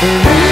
We'll